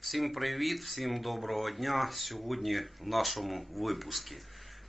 Всім привіт, всім доброго дня. Сьогодні в нашому випуску.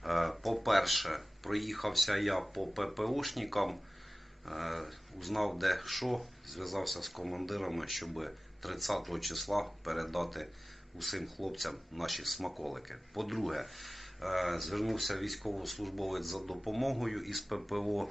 Е, По-перше, проїхався я по ППОшникам, е, узнав де що, зв'язався з командирами, щоб 30 числа передати усім хлопцям наші смаколики. По-друге, е, звернувся військовослужбовець за допомогою із ППО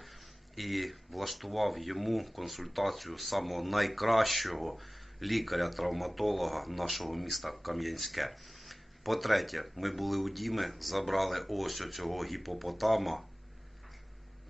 і влаштував йому консультацію самого найкращого лікаря-травматолога нашого міста Кам'янське. По-третє, ми були у Діми, забрали ось оцього гіпопотама.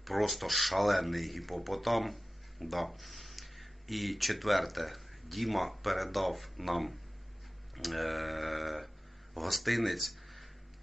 Просто шалений гіпопотам. Да. І четверте, Діма передав нам е- гостинець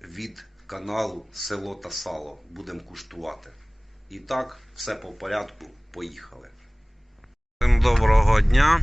від каналу Село та Сало. Будемо куштувати. І так, все по порядку. Поїхали. Доброго дня.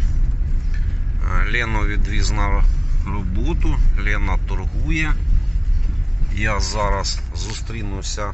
Лену відвіз на роботу. Лена торгує. Я зараз зустрінуся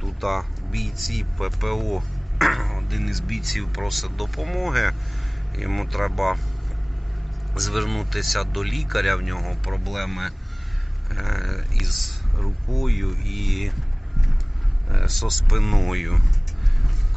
тут бійці ППО. Один із бійців просить допомоги. Йому треба звернутися до лікаря. В нього проблеми е, із рукою і е, со спиною.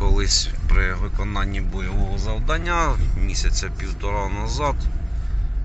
Колись при виконанні бойового завдання місяця півтора назад,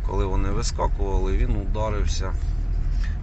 коли вони вискакували, він ударився.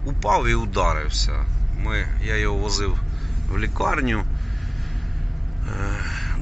Упав і ударився. Ми, я його возив в лікарню е,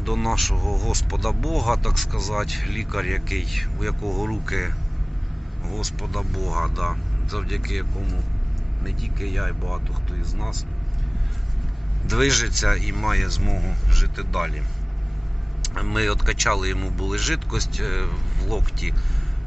до нашого Господа Бога, так сказати, лікар, який, у якого руки Господа Бога, да, завдяки якому не тільки я, і багато хто із нас движеться і має змогу жити далі. Ми откачали йому були жидкость е, в локті,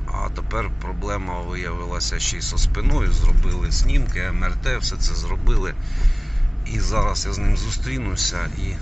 а тепер проблема виявилася ще й со спиною. Зробили снімки, МРТ, все це зробили. І зараз я з ним зустрінуся і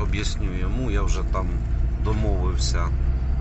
об'ясню йому. Я вже там домовився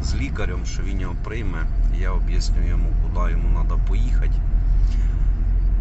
з лікарем, що він його прийме. Я об'ясню йому, куди йому треба поїхати.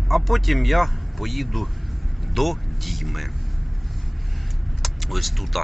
А потім я поїду до Діми. Ось тут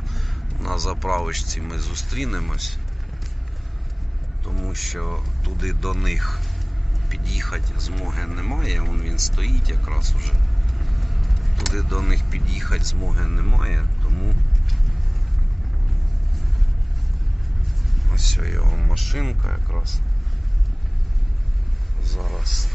на заправочці ми зустрінемось, тому що туди до них під'їхати змоги немає. Вон він стоїть якраз уже. Туди до них під'їхати змоги немає, тому ось його машинка якраз зараз.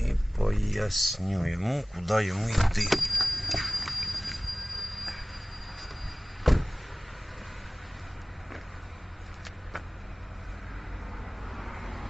І поясню йому, куди йому йти.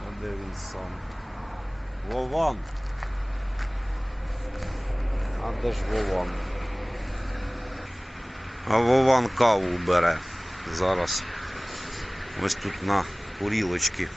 А де він сам? Вован. А де ж Вован? А Вован каву бере зараз. Ось тут на курілочці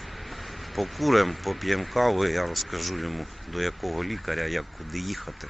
покуримо, поп'ємо кави, я розкажу йому до якого лікаря, як куди їхати.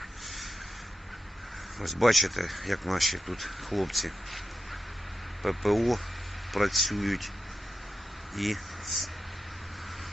Ось бачите, як наші тут хлопці ППО працюють і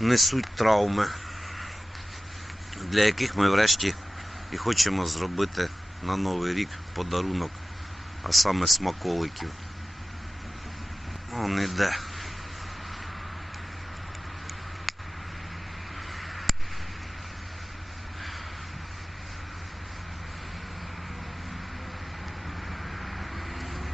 несуть травми, для яких ми врешті і хочемо зробити на Новий рік подарунок, а саме смаколиків. Он іде.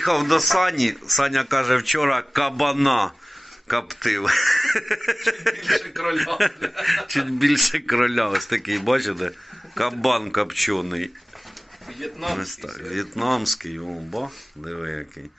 Заїхав до Сані. Саня каже, вчора кабана коптив. Більше кроля. Чуть більше кроля. Ось такий, бачите? Кабан копчений. В'єтнамський. В'єтнамський, о, ба, диви який.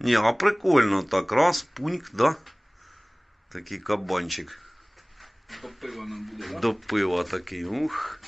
Ні, а прикольно так. Раз, пуньк, да? Такий кабанчик. До пива нам буде, да? До пива такий. Ух.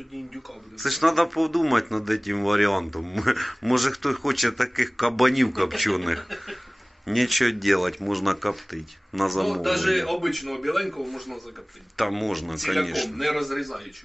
Сьогодні індюка буде. Це ж треба подумати над цим варіантом. Може хтось хоче таких кабанів копчених. Нічого делать, можна коптити на Ну, замовлення. навіть обичного біленького можна закоптити. Та можна, звісно. не розрізаючи.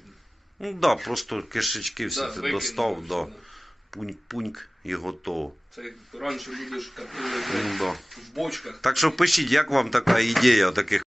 Ну так, да, просто кишечки всі Да, ти достав, все, да. пуньк-пуньк і готово. Це як раніше люди ж коптили Ну, да. в бочках. Так що пишіть, як вам така ідея таких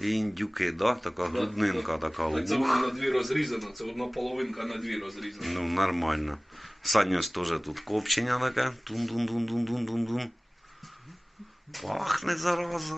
індюки, да? така Да, груднинка така. Так це Ух. воно на дві розрізано, це одна половинка на дві розрізана. Ну, нормально. Саня ось теж тут копчення таке. Тун-дун-дун-дун-дун-дун-дун. пахне зараза.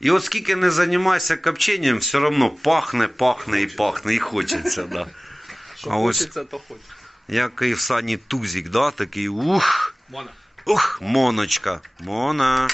І от скільки не займайся копченням, все одно пахне, пахне і пахне, і хочеться, да. Що А ось- хочеться, то хочеться. Як і в сані тузик, да? такий ух, Мона. ух, моночка, мона.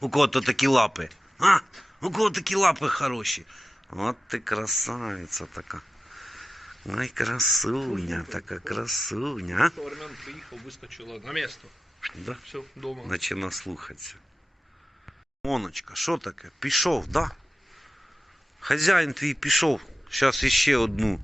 У кого то такі лапи? А? У кого такі лапи хороші? От ти красавиця така. Ой, красуня, така красуня. а? Армян приїхав, вискочила на місто. Да? Все, вдома. Почина слухатися. Моночка, що таке? Пішов, да? Хазяїн твій пішов. Зараз іще одну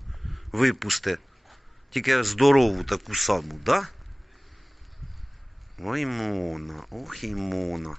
випусте. Тільки здорову таку саму, да? Ой, Мона, ох і Мона.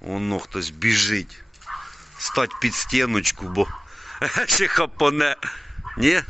Воно хтось біжить. Стать під стіночку, бо ще хапоне. Ні?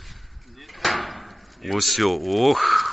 Ось, о, ох.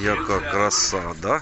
Яка краса, да?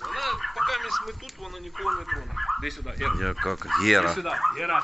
Вона, поки ми тут, вона нікого не троне. Іди сюди, Гера. Яка Іди Гера. сюди, Гера.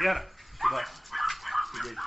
Гера, сюди. Сидіть.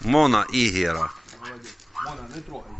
Мона і Гера. Молодець. Мона, не трогай.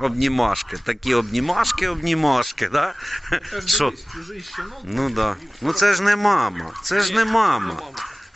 Обнімашки. Такі обнімашки, обнімашки, да? Що? Ну да. Ну це ж не мама. Це ж не мама.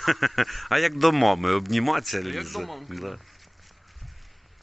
А як до мами обніматися лізе. до мамки, Да.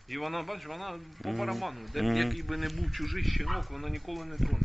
І вона, бачиш, вона по барабану. Де б який би не був чужий щенок, вона ніколи не троне.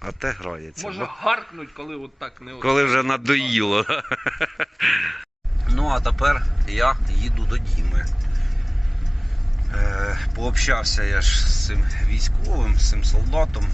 А те грається. Може гаркнуть, коли от так не. Коли вже надоїло. Ну а тепер я їду до Діми. Е, пообщався я ж з цим військовим, з цим солдатом.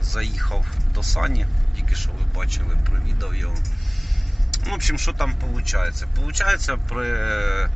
Заїхав до Сані, тільки що ви бачили, провідав його. Ну, в общем, що там виходить? Получається, при е,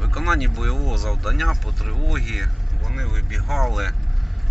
виконанні бойового завдання по тривогі вони вибігали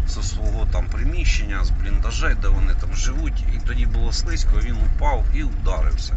зі свого там приміщення, з бліндажей, де вони там живуть, і тоді було слизько, він упав і вдарився.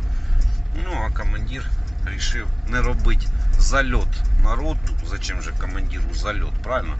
Ну, а командир вирішив не робити зальот народу. Зачем же командиру зальот, правильно?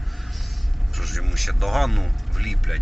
Що ж йому ще догану вліплять.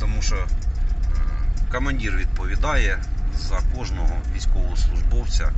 Тому що е, командир відповідає за кожного військовослужбовця,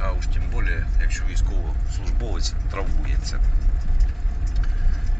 а уж тим більше, якщо військовослужбовець травмується.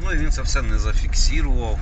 Ну і він це все не зафіксував.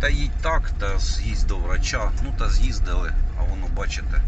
Та їдь так, та з'їзд до врача. Ну та з'їздили, а воно бачите.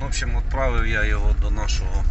В общем, відправив я його до нашого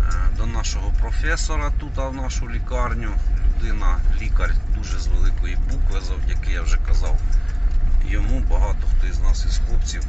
е, до нашого професора тут в нашу лікарню. Людина, лікар дуже з великої букви, завдяки я вже казав. Йому багато хто із нас із хлопців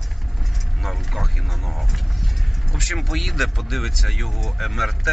на руках і на ногах. В общем, поїде, подивиться його МРТ,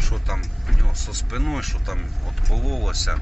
що там у нього зі спиною, що там откололося.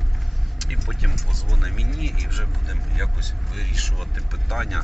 І потім позвони мені і вже будемо якось вирішувати питання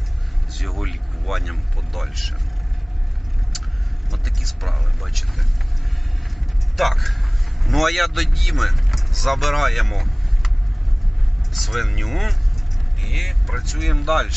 з його лікуванням подальше. От такі справи, бачите. Так, ну а я до Діми забираємо свиню і працюємо далі.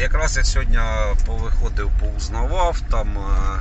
Якраз я сьогодні повиходив, поузнавав там, е,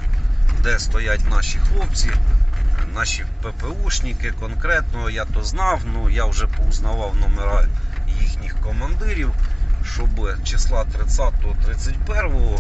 де стоять наші хлопці, наші ППУшники конкретно, я то знав, ну я вже поузнавав номера їхніх командирів, щоб числа 30-31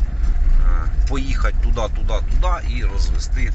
поїхати туди, туди, туди і розвести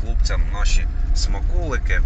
хлопцям наші смаколики.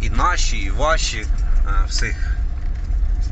І наші, і ваші. Е, Всіх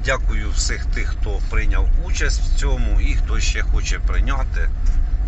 дякую всіх тих, хто прийняв участь в цьому і хто ще хоче прийняти.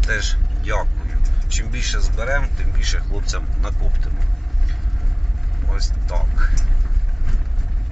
Теж дякую. Чим більше зберемо, тим більше хлопцям накоптимо. Ось так.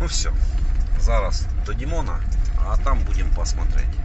Ну все. Зараз до Дімона, а там будемо посмотреть.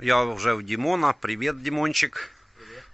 Я вже у Дімона. Привіт, Дімончик.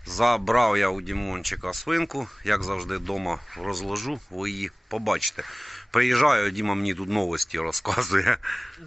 Забрав я у Дімончика свинку, як завжди вдома розложу, ви її побачите. Приїжджаю, Діма мені тут новості розказує.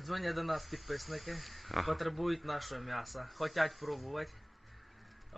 Дзвонять до нас підписники, Ага. потребують нашого м'яса, хочуть пробувати, о,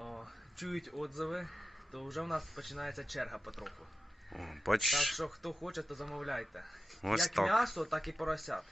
чують отзиви, то вже в нас починається черга потроху. О, Так що хто хоче, то замовляйте. ось Як так. м'ясо, так і поросят.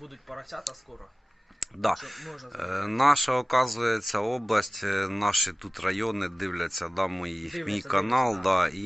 Будуть поросята скоро. Да. Е, Наша, оказується, область, е, наші тут райони дивляться, да, мої, Дивляться, мій канал, дивляться, да, і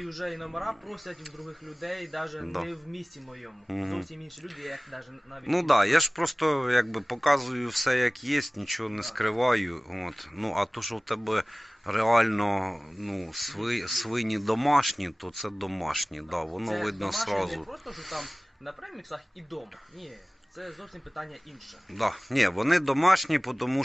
І вже і номера просять в других людей, навіть Да. не в місті моєму. Мгм. Зовсім інші люди, як навіть навіть. Ну так, да, я ж просто якби показую все як є, нічого не Так. скриваю. От. Ну, а то, що в тебе реально ну, сви, свині домашні, то це домашні, да, воно Це видно домашнє сразу. Не просто, що там на преміксах і дома. Ні, це зовсім питання інше. Да. Ні, вони домашні, тому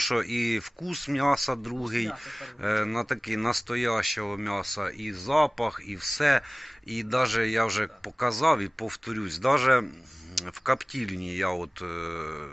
що і вкус м'яса другий. М'ясо е, на такий настоящого м'яса і запах, і все. І навіть я вже показав і повторюсь, навіть в коптільні я от е,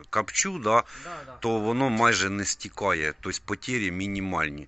копчу, да, Да, да. то воно майже не стікає, тобто потері мінімальні.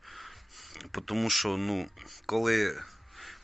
Тому що, ну, коли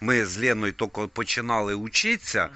ми з Леною тільки починали учитися, Мгм.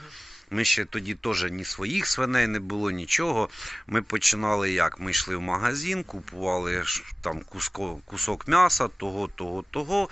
ми ще тоді теж ні своїх свиней не було, нічого. Ми починали як? Ми йшли в магазин, купували там куско, кусок м'яса, того, того, того,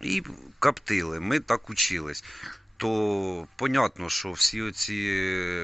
і коптили. Ми так учились. То понятно, що всі оці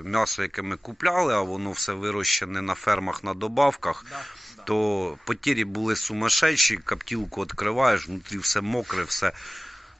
м'ясо, яке ми купляли, а воно все вирощене на фермах на добавках, да. То потери були сумасшедші, коптілку відкриваєш, внутрі все мокре, все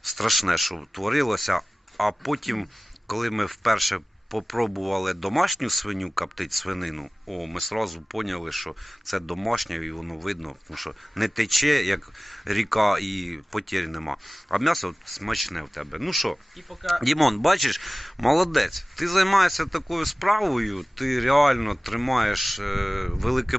страшне, що творилося. А потім, коли ми вперше попробували домашню свиню коптити свинину, о, ми одразу поняли, що це домашнє і воно видно, тому що не тече, як ріка, і потір нема. А м'ясо смачне в тебе. Ну що, поки Дімон, бачиш, молодець. Ти займаєшся такою справою, ти реально тримаєш е, велике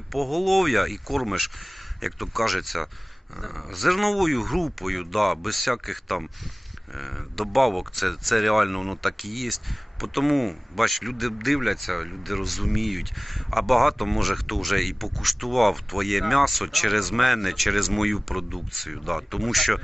поголов'я і кормиш, як то кажеться, е, зерновою групою, да, без всяких там добавок. Це, це реально воно так і є. Тому, бач, люди дивляться, люди розуміють. А багато може хто вже і покуштував твоє Так, м'ясо так, через так, мене, так. через мою продукцію. Да, тому що.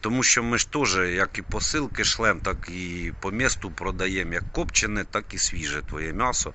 Тому що ми ж теж як і посилки шлем, так і по місту продаємо як копчене, так і свіже твоє м'ясо.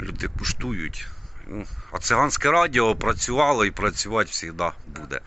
Люди куштують. Ну, А циганське радіо працювало і працювати завжди буде.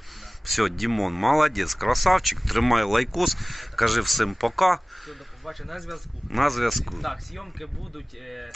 Все, Дімон, молодець, красавчик, тримай лайкос, кажи всім пока. Все, до побачення на зв'язку. На зв'язку. Так, зйомки будуть. Е,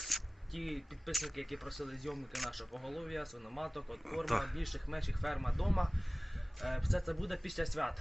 ті підписники, які просили зйомки нашого поголов'я, свиноматок, от корма, Так. більших, менших ферма дома. Е, все це буде після свят.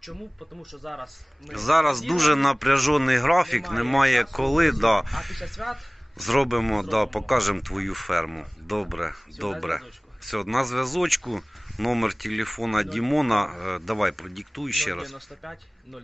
Чому? Тому що зараз ми Зараз їдемо, дуже напряжений графік, немає часу, коли. Да. А після свят Зробимо, да, покажемо твою ферму. Добре, все, добре. зв'язочку. Все, на зв'язочку. Номер телефона Дімона. Е, Давай, продиктуй ще раз. 095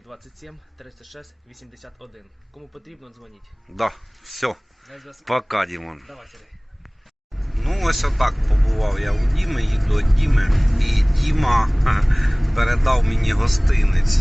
027 36 81. Кому потрібно, дзвоніть. Да, все, пока, Дімон. Давай, Ну, ось отак побував я у Діми, їду до Діми, і Діма передав мені гостинець.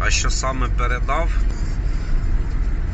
А що саме передав?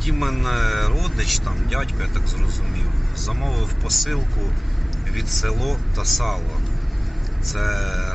Дімен е, родич, там, дядько, я так зрозумів, замовив посилку від село та сало. Це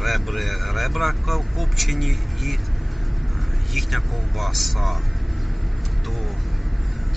ребри, ребра копчені і е, їхня ковбаса. То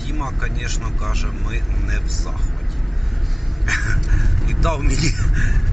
Діма, звісно, каже, ми не в захваті і дав мені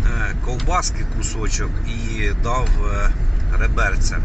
е, ковбаски кусочок і дав е, реберця.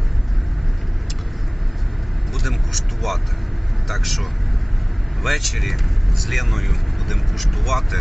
Будемо куштувати. Так що ввечері з Леною будемо куштувати.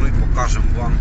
І покажемо вам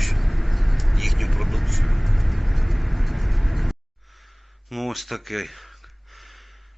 щ- їхню продукцію. Ну ось такий.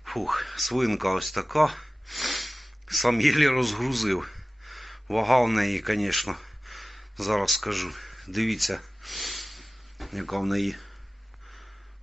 Фух, свинка ось така. Сам єлі розгрузив. Вага в неї, звісно, зараз скажу. Дивіться, яка в неї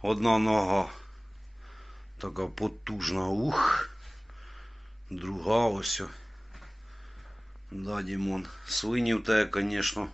одна нога така потужна, ух. Друга ось. Да, Дімон. Свині в тебе, звісно,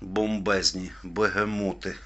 бомбезні, бегемоти.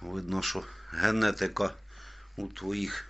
Видно, що генетика у твоїх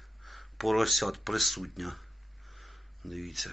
поросят присутня. Дивіться.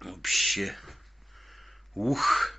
Вообще. Ух.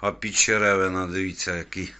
А підчеревина, дивіться, який.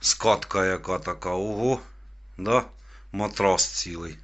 Скатка яка така. Ого. Да? Матрас цілий.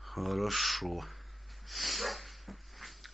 Хорошо.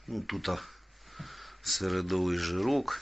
Ну тут середовий жирок.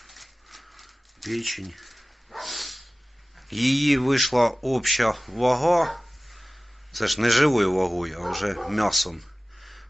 Печень. Її вийшла обща вага. Це ж не живою вагою, а вже м'ясом.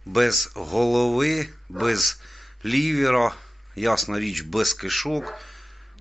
без голови, без лівера, ясна річ, без кишок.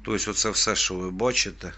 Тобто, оце все, що ви бачите,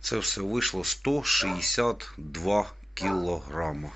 це все вийшло 162 кілограма.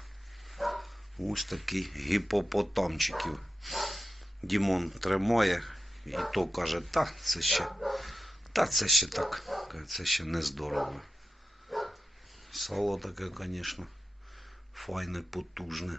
Ось такий гіпопотамчиків. Дімон тримає і то каже, та це ще, та це ще так, це ще не здорово. Сало таке, звісно, файне, потужне.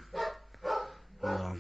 Да.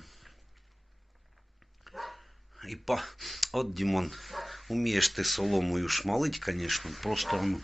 І па... От, Дімон, умієш ти соломою шмалить, звісно, просто ну.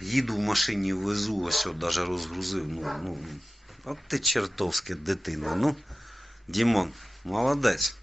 Їду в машині, везу, ось даже розгрузив. Ну, ну, от ти чертовське дитина. Ну, Дімон, молодець.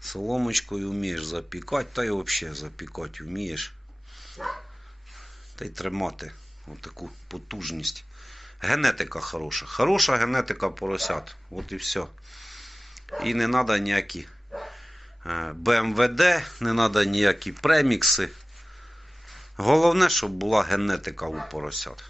Соломочкою вмієш запікати, та й взагалі запікати вмієш. Та й тримати отаку потужність. Генетика хороша. Хороша генетика поросят. От і все. І не треба ніякі е, БМВД, не треба ніякі премікси. Головне, щоб була генетика у поросят.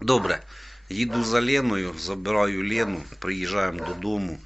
Добре. Їду за Леною, забираю Лену, приїжджаємо додому,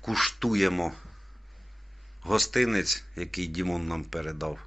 куштуємо гостинець, який Дімон нам передав.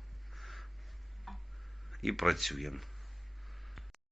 І працюємо.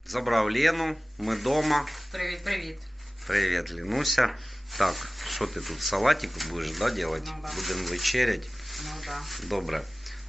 Забрав Лену, ми вдома. Привіт, привіт. Привіт, Ленуся. Так, що ти тут салатик будеш да, делать? Ну, да. Будемо вечерять. Ну да. Добре.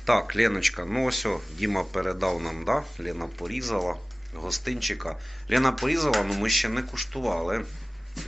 Так, Леночка, ну ось, Діма передав нам, да? Лена порізала гостинчика. Лена порізала, але ми ще не куштували.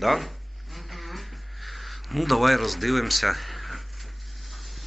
Да? Ну, давай роздивимося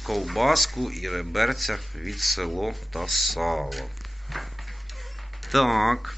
ковбаску і реберця від село та сало. Так.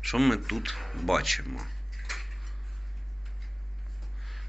Що ми тут бачимо?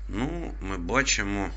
Ну, ми бачимо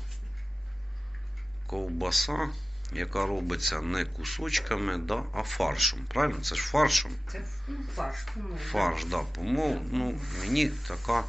ковбаса, яка робиться не кусочками, да, а фаршем. Правильно? Це ж фаршем. Це ну, фарш. Ну, Фарш, да, помов. Ну, мені така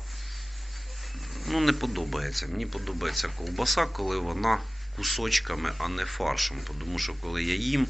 ну, не подобається. Мені подобається ковбаса, коли вона кусочками, а не фаршем. Тому що коли я їм,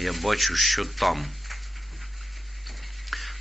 я бачу, що там.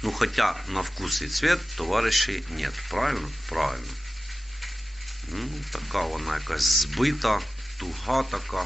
Ну, хоча на вкус і цвет товариші нет. Правильно? Правильно. Ну, така вона якась збита, туга така.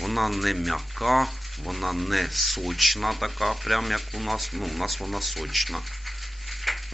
Вона не м'яка, вона не сочна така, прям як у нас. Ну, у нас вона сочна.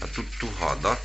А тут туга, да?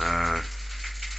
Е,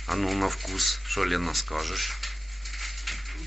а ну на вкус, що Лена скажеш?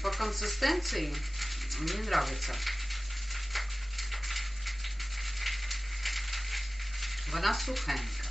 По консистенції мені подобається. Вона сухенька.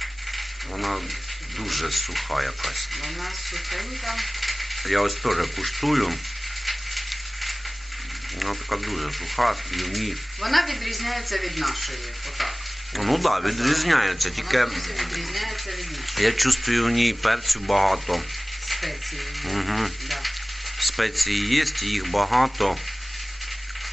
Вона дуже суха якась. Вона сухенька. Я ось теж куштую. Вона така дуже суха, і в ній. Вона відрізняється від нашої. Отак. Ну так, да, відрізняється, тільки Вона дуже відрізняється від нашої я чувствую в ній перцю багато. спеції. Угу. Да. Спеції є, їх багато.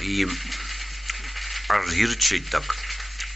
І аж гірчить так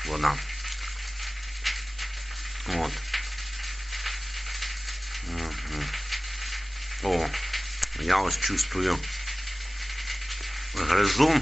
вона. От. Угу. О, я ось чувствую. Гризу.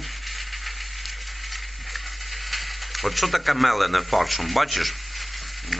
От що таке мелене фаршем, бачиш?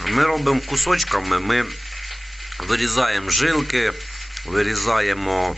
Ми робимо кусочками, ми вирізаємо жилки, вирізаємо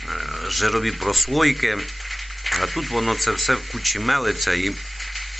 е, жирові прослойки. А тут воно це все в кучі мелиться і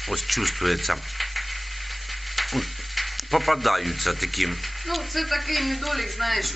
ось чувствується. Попадаються такі. Ну, це такий недолік, знаєш,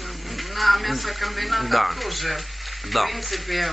на м'ясокомбінатах Да. теж, Да, в принципі,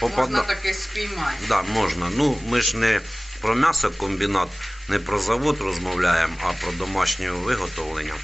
можна таке спіймати. Да, можна. Ну, ми ж не про м'ясокомбінат, не про завод розмовляємо, а про домашнє виготовлення.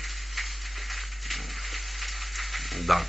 Да.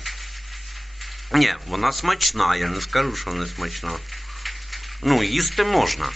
Ні, вона смачна, я не скажу, що не смачна. Ну, їсти можна.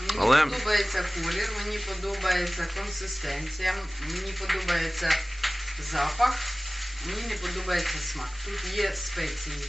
Мені Але- подобається колір, мені подобається консистенція, мені подобається запах, мені не подобається смак. Тут є спеції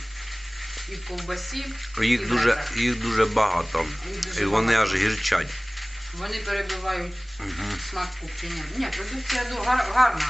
і в ковбасі, Їх і дуже, їх дуже багато. Їх дуже І вони багато. аж гірчать. Вони перебивають Угу. смак купчення. Ні, продукція ду- гар- гарна.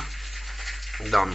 Да.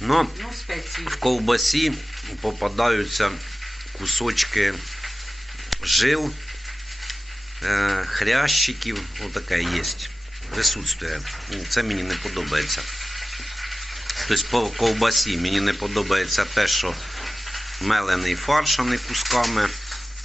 Ну, Ну, спеції. в ковбасі попадаються кусочки жил, е, хрящиків, отаке є. Присутствує. Ну, Це мені не подобається. Тобто по ковбасі мені не подобається те, що мелений фарш, а не кусками.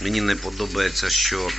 Мені не подобається, що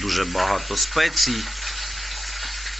дуже багато спецій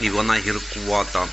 і вона гіркувата.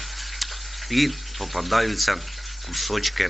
І попадаються кусочки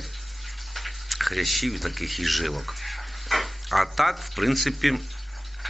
хрящів таких і жилок. А так, в принципі,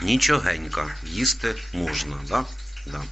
нічогенько. Їсти можна, да? Да.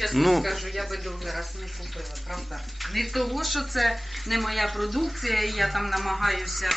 Чесно Ну. скажу, я би другий раз не купила, правда? Не того, що це не моя продукція, і я там намагаюся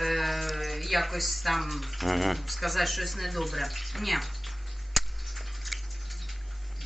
е, якось там Угу. сказати щось недобре. Ні.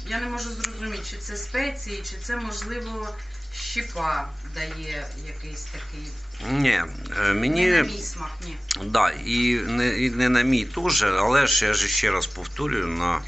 Я не можу зрозуміти, чи це спеції, чи це, можливо, щепа дає якийсь такий. Ні, е, Не на мій смак, ні. да, і не, і не на мій теж, але ж я ж ще раз повторюю, на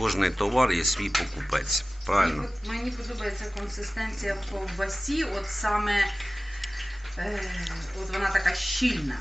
кожний товар є свій покупець. Правильно? Мені, подобається консистенція в ковбасі, от саме. Е, от вона така щільна.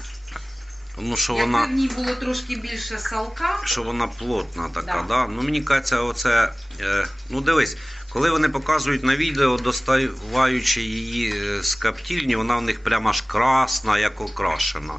Ну що Якби вона. в ній було трошки більше салка, що вона плотна така, да. Да. Ну мені кажеться, оце. Е, ну дивись, коли вони показують на відео, доставаючи її е, з коптільні, вона в них прямо аж красна, як окрашена.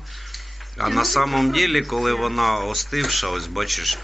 А Ні, на ну, самом це коли вона остивша, ось бачиш,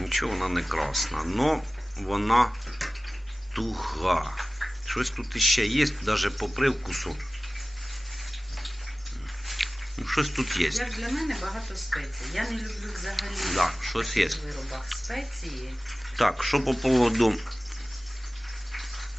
нічого вона не красна. Но вона туга. Щось тут іще є, навіть по привкусу. Ну, щось тут є. як для мене багато спецій. Я не люблю взагалі Да, щось є. в виробах спеції. Так, що по поводу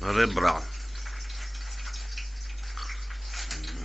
ребра.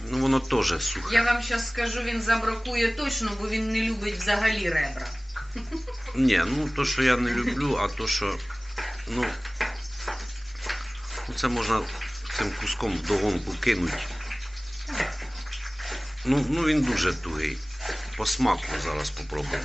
Ну, воно теж сухе. Я вам зараз скажу, він забракує точно, бо він не любить взагалі ребра. Ні, ну то, що я не люблю, а то, що. Ну, це можна цим куском вдогонку кинути. Ну, ну він дуже тугий. По смаку зараз попробую.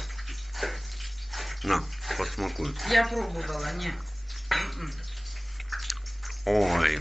На, посмакуй. Я пробувала, ні. Ой.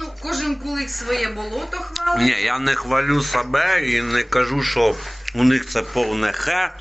Ну, кожен кулик своє болото хвалить. Ні, я не хвалю себе і не кажу, що у них це повне хе.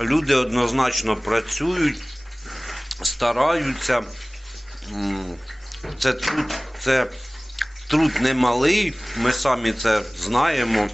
Люди однозначно працюють, стараються. Це труд, це труд немалий, ми самі це знаємо,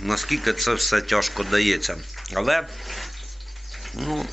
наскільки це все тяжко дається. Але, ну,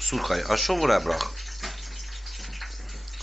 слухай, а що в ребрах?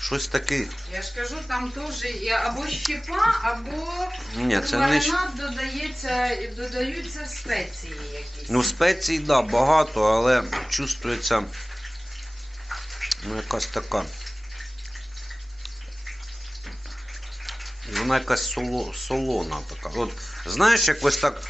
Щось таке. Я ж кажу, там теж і або щепа, або Ні, це не. щ- маринад додається, додаються спеції якісь. Ну, спецій, да, багато, але чувствується ну, якась така. Вона якась соло, солона така. От, знаєш, якось так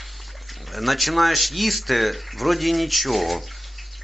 починаєш їсти, вроді нічого.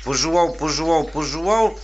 Пожував, пожував, пожував,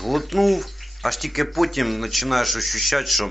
глотнув, аж тільки потім починаєш ощущати, що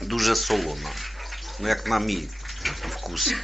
дуже солона. Ну, як на мій вкус.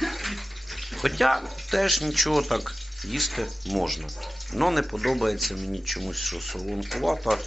Хоча теж нічого так їсти можна. Но не подобається мені чомусь, що солонкувата.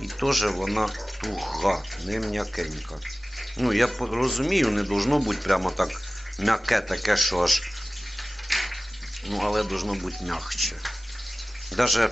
І теж вона туга, не м'якенька. Ну, я розумію, не должно бути прямо так м'яке таке, що аж. Ну, але должно бути м'якче. Даже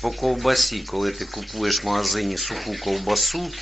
по ковбасі, коли ти купуєш в магазині суху ковбасу,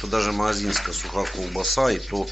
то навіть магазинська суха ковбаса і то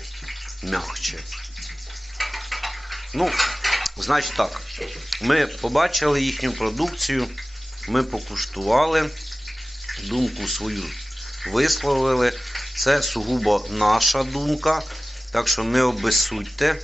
м'якче. Ну, значить так. Ми побачили їхню продукцію, ми покуштували, думку свою висловили. Це сугубо наша думка, так що не обезсудьте.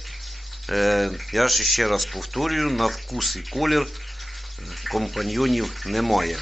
Е, я ж ще раз повторюю, на вкус і колір компаньйонів немає.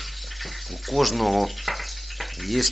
У кожного є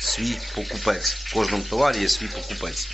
свій покупець. В кожному товарі є свій покупець.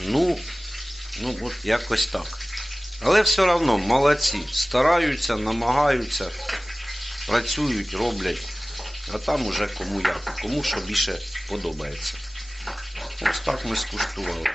Ну, Ну, от якось так. Але все одно молодці. Стараються, намагаються, працюють, роблять. А там уже кому як, кому що більше подобається. Ось так ми скуштували.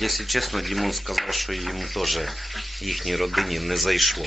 Якщо чесно, Дімон сказав, що йому теж їхній родині не зайшло.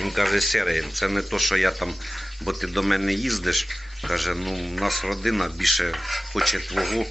Він каже, Сергій, це не то, що я там, бо ти до мене їздиш. Каже, ну у нас родина більше хоче твого,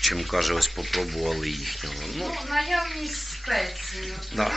чим каже, ось попробували їхнього. Ну, Ну, наявність спеції. Да.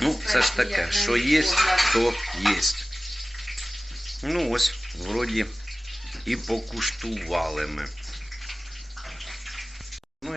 ну це ж таке, що є, то є. Ну ось, вроді і покуштували ми.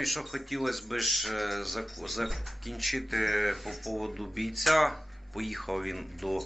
І що хотілося б ж е, закінчити по поводу бійця. Поїхав він до е,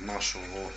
нашого,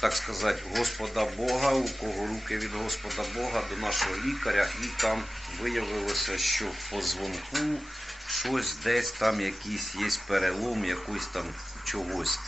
так сказати, Господа Бога, у кого руки від Господа Бога, до нашого лікаря, і там виявилося, що в позвонку щось десь там якийсь є перелом, якийсь там чогось.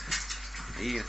І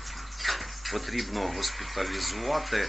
потрібно госпіталізувати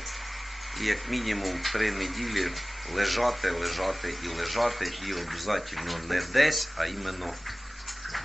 і як мінімум три неділі лежати, лежати і лежати, і обов'язково не десь, а іменно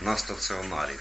на стаціонарі.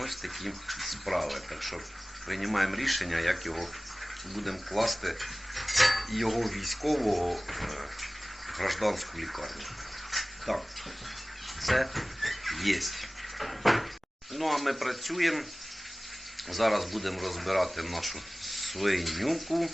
Ось такі справи. Так що приймаємо рішення, як його будемо класти його військового е, в гражданську лікарню. Так, це є. Ну а ми працюємо. Зараз будемо розбирати нашу свинюку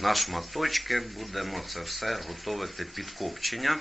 на шматочки. Будемо це все готувати під копчення.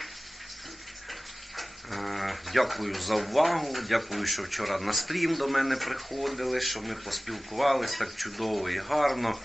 Е, Дякую за увагу. Дякую, що вчора на стрім до мене приходили, що ми поспілкувались так чудово і гарно.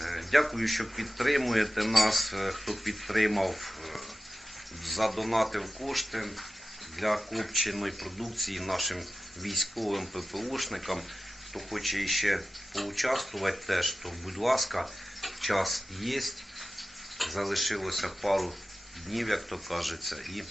Е, Дякую, що підтримуєте нас, е, хто підтримав, задонатив кошти для копченої продукції нашим військовим ППОшникам. Хто хоче ще поучаствувати теж, то будь ласка, час є. Залишилося пару днів, як то кажеться, і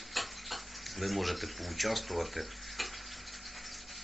ви можете поучаствувати.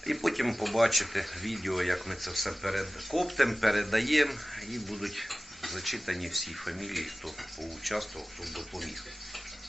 І потім побачите відео, як ми це все перед... коптимо, передаємо, і будуть зачитані всі фамілії, хто поучаствував, хто допоміг.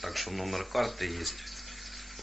Так що номер карти є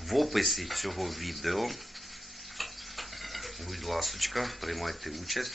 в описі цього відео. Будь ласочка, приймайте участь.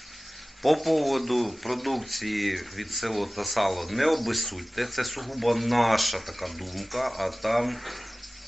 По поводу продукції від село та сало не обисудьте. Це сугубо наша така думка, а там,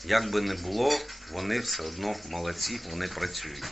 як би не було, вони все одно молодці, вони працюють.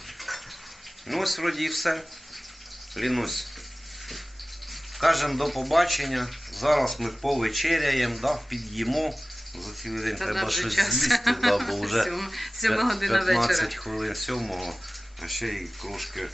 Ну ось вроді і все. Лінусь. Кажемо до побачення. Зараз ми повечеряємо, да, під'їмо. За цілий день Та треба щось час. з'їсти, да, бо вже Сьома- Сьома година 15 вечора. хвилин сьомого, а ще й трошки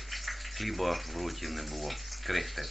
хліба в роті не було. Крихти.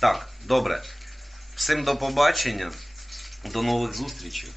Так, добре. Всім до побачення. До нових зустрічей.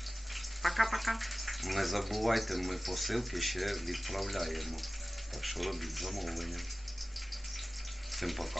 Пока-пока. Не забувайте, ми посилки ще відправляємо. Так що робіть замовлення. Всім пока.